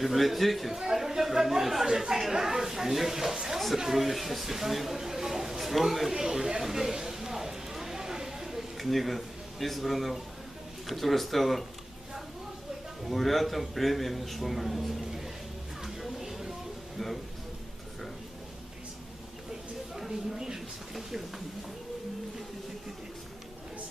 библиотеке хранилище книг, сокровищницы книг. Скромный такой подарок. Книга избрана, которая стала лауреатом премии имени Шлома. Да, вот такая.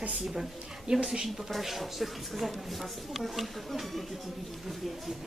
Спасибо. Я вас очень попрошу все-таки сказать нам слова о том, какой вы хотите видеть библиотеку.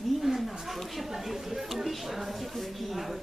Не именно нашу, вообще публичную библиотеку Киева.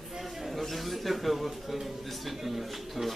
Ну, библиотека вот э, действительно, что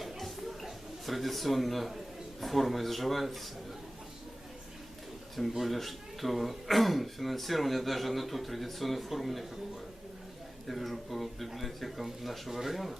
традиционно форма изживается, тем более, что финансирование даже на ту традиционную форму никакое. Я вижу по библиотекам нашего района,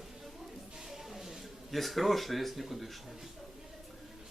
есть хорошие, есть никудышные.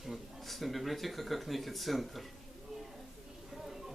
Вот, библиотека как некий центр,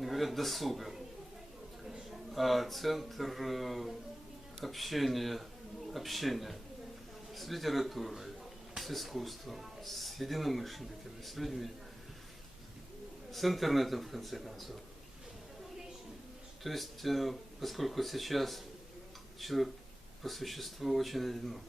не говорят досуга, а центр э, общения, общения с литературой, с искусством, с единомышленниками, с людьми, с интернетом в конце концов. То есть, э, поскольку сейчас человек по существу очень одинок,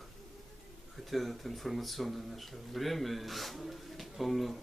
хотя это информационное наше время, и полно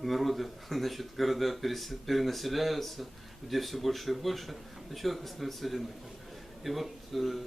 народа, значит, города перенаселяются, людей все больше и больше, но человек становится одиноким. И вот э,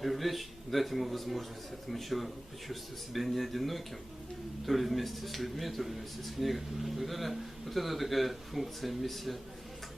привлечь, дать ему возможность этому человеку почувствовать себя не одиноким, то ли вместе с людьми, то ли вместе с книгой, то ли и так далее. Вот это такая функция, миссия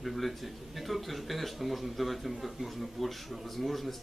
библиотеки. И тут уже, конечно, можно давать ему как можно большую возможность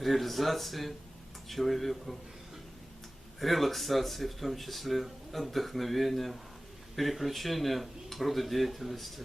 реализации человеку, релаксации в том числе, отдохновения, переключения рода деятельности.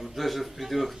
Вот даже в пределах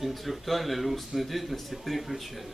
интеллектуальной или умственной деятельности переключения.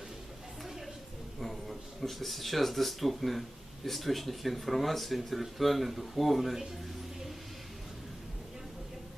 Вот. Потому что сейчас доступны источники информации интеллектуальной, духовной,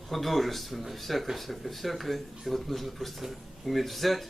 художественной, всякой, всякой, всякой. И вот нужно просто уметь взять.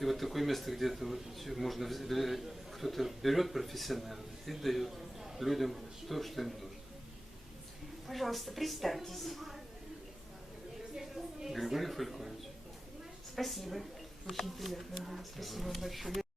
И вот такое место где-то вот можно кто-то берет профессионально и дает людям то, что им нужно. Пожалуйста, представьтесь. Григорий Фалькович. Спасибо. Очень приятно было. Спасибо большое.